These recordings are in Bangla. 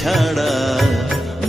ছাড়া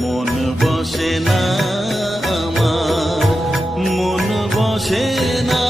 মন বসে না মন বসে না।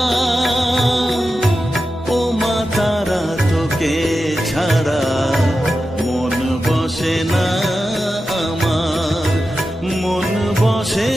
ও মা তারা ছাড়া মন মন বসে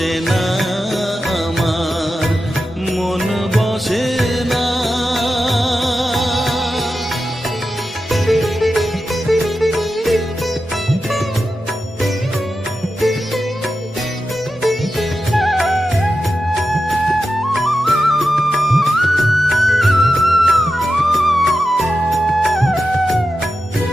বসে না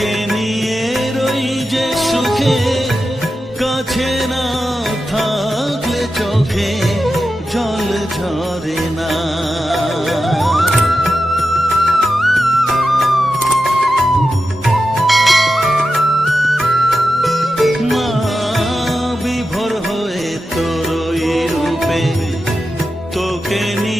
তোকে নিয়ে রই যে সুখে কাছে না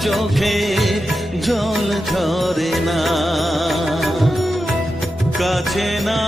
চোখে জল ঝরে না। কাছে না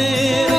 আমার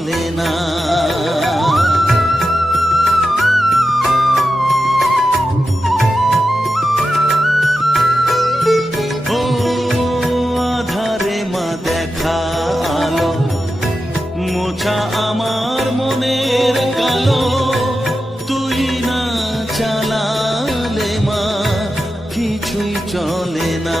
চলে না।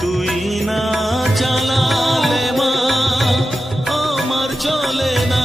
তুই না চালালে মা, আমার চলে না।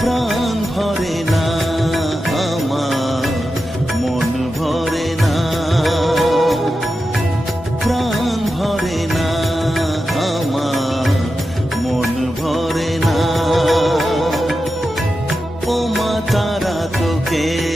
প্রাণ ভরে না, আমার মন ভরে না। প্রাণ ভরে না, আমার মন ভরে না। ও মা, তারা তোকে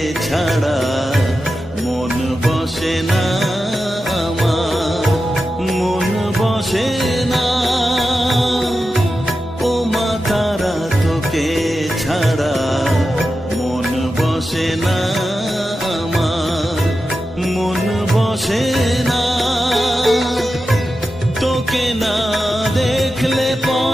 বসে না।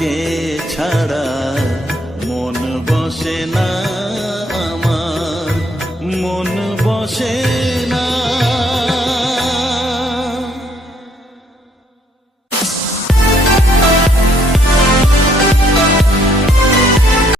মা ছাড়া মন বসে না